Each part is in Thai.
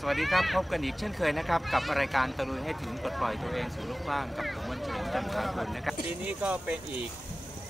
สวัสดีครับ พบกันอีกเช่นเคยนะครับ กับรายการตะลุยให้ถึงปลดปล่อยตัวเองสู่โลกกว้างกับผมวันเฉลิมจันทราคุณนะครับปีนี้ก็เป็นอีก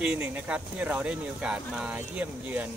ปีหนึ่งนะครับที่เราได้มีโอกาสมาเยี่ยมเยือน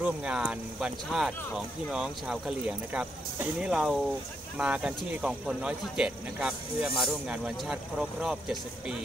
ร่วมงานวันชาติของพี่น้องชาวกะเหรี่ยงนะครับปีนี้เรามากันที่กองพลน้อยที่ 7 นะครับ เพื่อมาร่วมงานวันชาติครบรอบ 70 ปี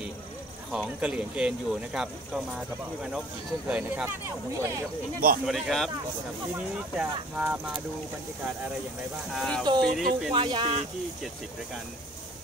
ของกะเหรี่ยงเกณฑ์อยู่นะครับ ก็มากับพี่มานพอีกเช่นเคยนะครับสวัสดีครับพี่บอกสวัสดีครับครับทีนี้จะพามาดูบรรยากาศอะไรอย่างไรบ้างอ่าปีโตปีนี้เป็นโตกว่ายาปีที่ 70รายการ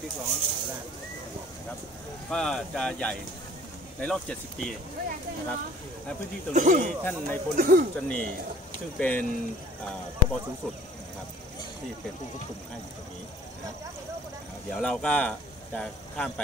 ที่สองราชนะครับก็จะใหญ่ในรอบ 70 ปีนะครับในพื้นที่ตรงนี้ท่านในายพลจันนีซึ่งเป็นอ่าพบสูงสุดนะครับที่เป็นผู้ควบคุมให้อยู่ตรงนี้นะครับอ่าเดี๋ยวเราก็ จะข้ามไป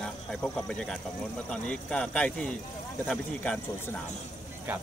นะไปพบกับบรรยากาศฝั่งโน้นว่าตอนนี้ก็ใกล้ที่จะทำพิธีการสวนสนามกับ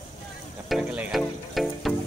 กับกันเลยครับ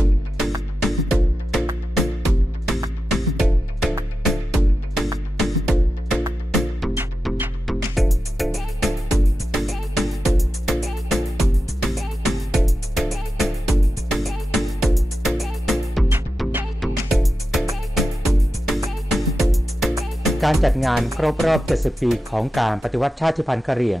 การจัดงานครบรอบ 70 ปีของการปฏิวัติชาติพันธุ์กะเหรี่ยง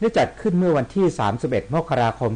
ได้จัดขึ้นเมื่อวันที่ 31 มกราคม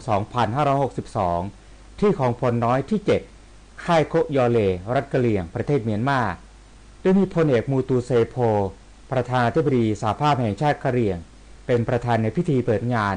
2562 ที่ของพลน้อยที่ 7 ค่ายโคยอเล รัฐกะเหรี่ยง ประเทศเมียนมา โดยมีพลเอกมูตูเซโพ ประธานาธิบดีสหภาพแห่งชาติกะเหรี่ยง เป็นประธานในพิธีเปิดงาน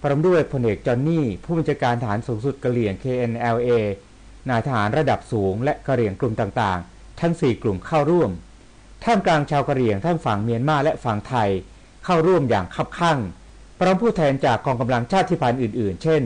พร้อมด้วยพลเอกจอห์นนี่ ผู้บัญชาการฐานสูงสุดกะเหรี่ยง KNLA นายทหารระดับสูงและกะเหรี่ยงกลุ่มต่างๆ ทั้ง 4 กลุ่มเข้าร่วม ท่ามกลางชาวกะเหรี่ยงทั้งฝั่งเมียนมาและฝั่งไทย เข้าร่วมอย่างคับคั่งพร้อมผู้แทนจากกองกำลังชาติพันธุ์อื่นๆ เช่น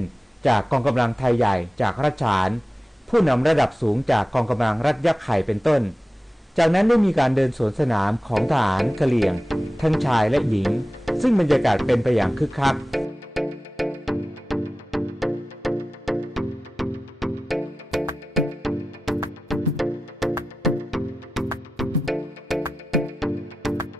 จากกองกำลังไทยใหญ่จากรัชฉาน ผู้นำระดับสูงจากกองกำลังรัฐยักษ์ไข่เป็นต้น จากนั้นได้มีการเดินสวนสนามของทหารกะเหรี่ยง ทั้งชายและหญิง ซึ่งบรรยากาศเป็นไปอย่างคึกคัก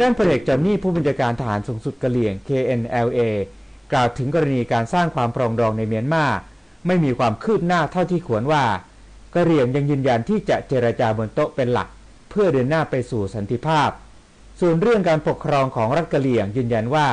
ด้านพลเอกจอนนี่ผู้บัญชาการทหารสูงสุดกะเหรี่ยง KNLA กล่าวถึงกรณีการสร้างความปรองดองในเมียนมาไม่มีความคืบหน้าเท่าที่ควรว่ากะเหรี่ยงยังยืนยันที่จะเจรจาบนโต๊ะเป็นหลัก เพื่อเดินหน้าไปสู่สันติภาพ ส่วนเรื่องการปกครองของรัฐกะเหรี่ยงยืนยันว่า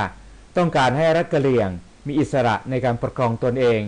ต้องการให้รัฐกะเหรี่ยง มีอิสระในการปกครองตนเอง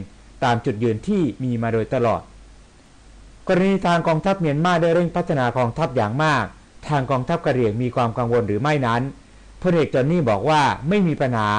ตามจุดยืนที่มีมาโดยตลอด กรณีทางกองทัพเมียนมาได้เร่งพัฒนากองทัพอย่างมาก ทางกองทัพกะเหรี่ยงมีความกังวลหรือไม่นั้นพลเอกจอนนี่บอกว่าไม่มีปัญหา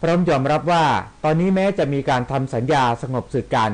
พร้อมยอมรับว่า ตอนนี้แม้จะมีการทำสัญญาสงบศึกกัน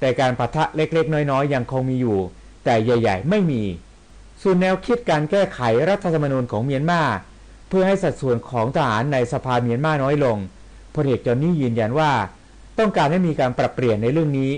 แต่การปะทะเล็กๆ น้อยๆ ยังคงมีอยู่ แต่ใหญ่ ๆ ไม่มี ส่วนแนวคิดการแก้ไขรัฐธรรมนูญของเมียนมาเพื่อให้สัดส่วนของทหารในสภาเมียนมาน้อยลงพลเอกจอนนี่ยืนยันว่า ต้องการให้มีการปรับเปลี่ยนในเรื่องนี้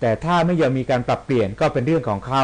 แต่ถ้าไม่ยอมมีการปรับเปลี่ยนก็เป็นเรื่องของเขา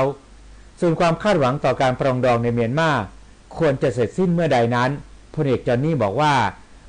ส่วนความคาดหวังต่อการปรองดองในเมียนมาควรจะเสร็จสิ้นเมื่อใดนั้นพลเอกจอห์นนี่บอกว่า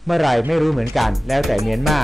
เมื่อไรไม่รู้เหมือนกัน แล้วแต่เมียนมา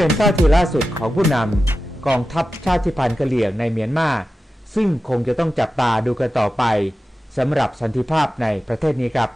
เป็นท่าทีล่าสุดของผู้นำกองทัพชาติพันธุ์กะเหรี่ยงในเมียนมา ซึ่งคงจะต้องจับตาดูกันต่อไปสำหรับสันติภาพในประเทศนี้ครับ